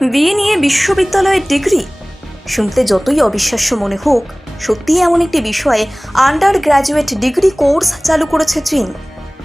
বিয়ে নিয়ে বিশ্ববিদ্যালয়ের ডিগ্রি। শুনতে যতই অবিশ্বাস্য মনে হোক, সত্যিই এমন একটি বিষয়ে আন্ডার গ্র্যাজুয়েট ডিগ্রি কোর্স চালু করেছে চীন।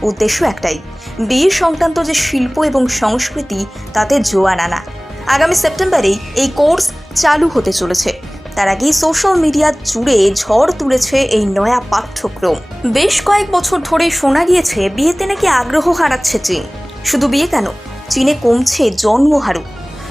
উদ্দেশ্য একটাই, বিয়ে সংক্রান্ত যে শিল্প এবং সংস্কৃতি, তাতে জোয়ান আনা। আগামী সেপ্টেম্বরেই এই কোর্স চালু হতে চলেছে। তার আগেই সোশ্যাল মিডিয়া জুড়ে ঝড় তুলেছে এই নয়া পাঠ্যক্রম। বেশ কয়েক বছর ধরে শোনা গিয়েছে, বিয়েতে নাকি আগ্রহ হারাচ্ছে চীন। শুধু বিয়ে কেন? চীনে কমছে জন্মহারু।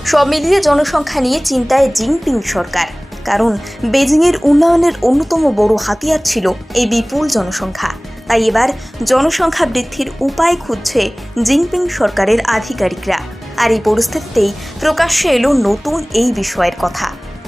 সব মিলিয়ে জনসংখ্যা নিয়ে চিন্তায় জিনপিং সরকার। কারণ বেজিংয়ের উন্নয়নের অন্যতম বড় হাতিয়ার ছিল এই বিপুল জনসংখ্যা। তাই এবার জনসংখ্যা বৃদ্ধির উপায় খুঁজছে জিনপিং সরকারের আধিকারিকরা। আর এই পরিস্থিতিতেই প্রকাশ্যে এলো নতুন এই বিষয়ের কথা।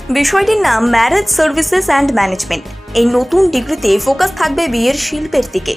বিষয়টির নাম ম্যারেজ সার্ভিসেস অ্যান্ড ম্যানেজমেন্ট এই নতুন ডিগ্রিতে ফোকাস থাকবে বিয়ের শিল্পের দিকে।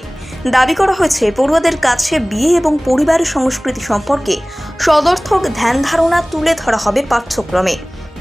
দাবি করা হয়েছে, পড়ুয়াদের কাছে বিয়ে এবং পরিবারের সংস্কৃতি সম্পর্কে সদর্থক ধ্যান ধারণা তুলে ধরা হবে পাঠ্যক্রমে।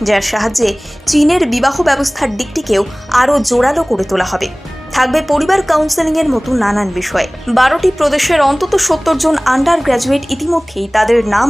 যার সাহায্যে চীনের বিবাহ ব্যবস্থার দিকটিকেও আরও জোরালো করে তোলা হবে। থাকবে পরিবার কাউন্সেলিং এর মতো নানান বিষয়। বারোটি প্রদেশের অন্তত সত্তর জন আন্ডার গ্র্যাজুয়েট ইতিমধ্যেই তাদের নাম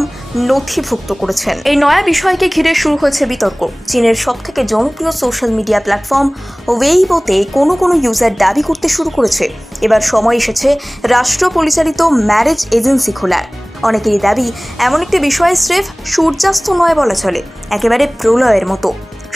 নথিভুক্ত করেছেন। এই নয়া বিষয়কে ঘিরে শুরু হয়েছে বিতর্ক। চীনের সব থেকে জনপ্রিয় সোশ্যাল মিডিয়া প্ল্যাটফর্ম ওয়েইবোতে কোনো কোনো ইউজার দাবি করতে শুরু করেছে। এবার সময় এসেছে রাষ্ট্র পরিচালিত ম্যারেজ এজেন্সি খোলার। অনেকেরই দাবি, এমন একটি বিষয় স্রেফ সূর্যাস্ত নয় বলা চলে, একেবারে প্রলয়ের মতো।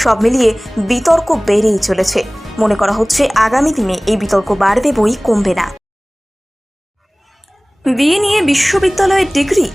সব মিলিয়ে বিতর্ক বেড়েই চলেছে। মনে করা হচ্ছে আগামী দিনে এই বিতর্ক বাড়বে বই কমবে না। বিয়ে নিয়ে বিশ্ববিদ্যালয়ের ডিগ্রি?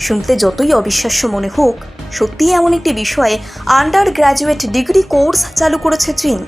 শুনতে যতই অবিশ্বাস্য মনে হোক, সত্যিই এমন একটি বিষয়ে আন্ডার গ্র্যাজুয়েট ডিগ্রি কোর্স চালু করেছে চীন।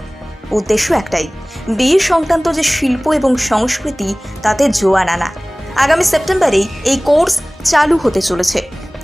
উদ্দেশ্য একটাই, বিয়ে সংক্রান্ত যে শিল্প এবং সংস্কৃতি, তাতে জোয়ান আনা। আগামী সেপ্টেম্বরেই এই কোর্স চালু হতে চলেছে।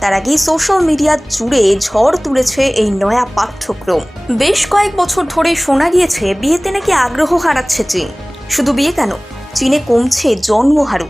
তার আগেই সোশ্যাল মিডিয়া জুড়ে ঝড় তুলেছে এই নয়া পাঠ্যক্রম। বেশ কয়েক বছর ধরে শোনা গিয়েছে, বিয়েতে নাকি আগ্রহ হারাচ্ছে চীন। শুধু বিয়ে কেন? চীনে কমছে জন্মহারু।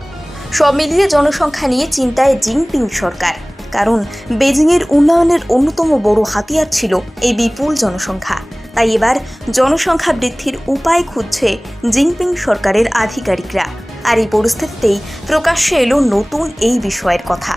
সব মিলিয়ে জনসংখ্যা নিয়ে চিন্তায় জিনপিং সরকার। কারণ বেজিংয়ের উন্নয়নের অন্যতম বড় হাতিয়ার ছিল এই বিপুল জনসংখ্যা। তাই এবার জনসংখ্যা বৃদ্ধির উপায় খুঁজছে জিনপিং সরকারের আধিকারিকরা। আর এই পরিস্থিতিতেই প্রকাশ্যে এলো নতুন এই বিষয়ের কথা।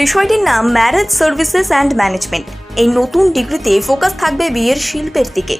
বিষয়টির নাম ম্যারেজ সার্ভিসেস অ্যান্ড ম্যানেজমেন্ট এই নতুন ডিগ্রিতে ফোকাস থাকবে বিয়ের শিল্পের দিকে।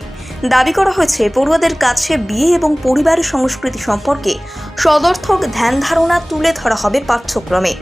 দাবি করা হয়েছে, পড়ুয়াদের কাছে বিয়ে এবং পরিবারের সংস্কৃতি সম্পর্কে সদর্থক ধ্যান ধারণা তুলে ধরা হবে পাঠ্যক্রমে,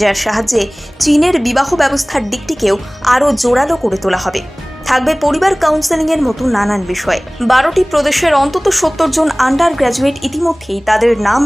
যার সাহায্যে চীনের বিবাহ ব্যবস্থার দিকটিকেও আরও জোরালো করে তোলা হবে। থাকবে পরিবার কাউন্সেলিং এর মতো নানান বিষয়। বারোটি প্রদেশের অন্তত সত্তর জন আন্ডার গ্র্যাজুয়েট ইতিমধ্যেই তাদের নাম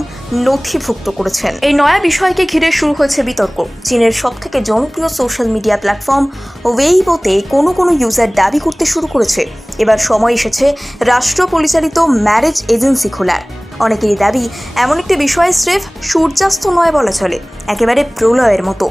নথিভুক্ত করেছেন। এই নয়া বিষয়কে ঘিরে শুরু হয়েছে বিতর্ক। চীনের সব থেকে জনপ্রিয় সোশ্যাল মিডিয়া প্ল্যাটফর্ম ওয়েইবোতে কোনো কোনো ইউজার দাবি করতে শুরু করেছে। এবার সময় এসেছে রাষ্ট্র পরিচালিত ম্যারেজ এজেন্সি খোলার। অনেকেরই দাবি, এমন একটি বিষয় স্রেফ সূর্যাস্ত নয় বলা চলে, একেবারে প্রলয়ের মতো।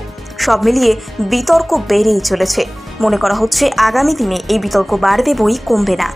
সব মিলিয়ে বিতর্ক বেড়েই চলেছে। মনে করা হচ্ছে আগামী দিনে এই বিতর্ক বাড়বে বই কমবে না।